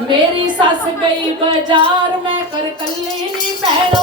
ਮੇਰੀ ਸੱਸ ਗਈ ਬਾਜ਼ਾਰ ਮੈਂ ਕਰ ਕੱਲੀ ਨਹੀਂ ਪੈਣਾ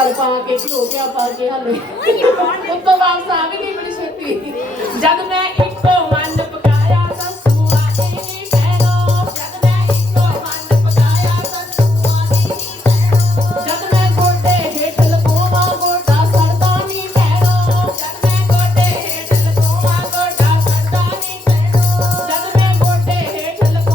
ਤਲ ਪਾ ਕੇ ਘਿਓ ਪਿਆ ਪਾ ਕੇ ਹਲੇ ਉੱਤੋਂ ਵਾਪਸ ਆ ਵੀ ਗਈ ਬੜੀ ਛੇਤੀ। ਜਦ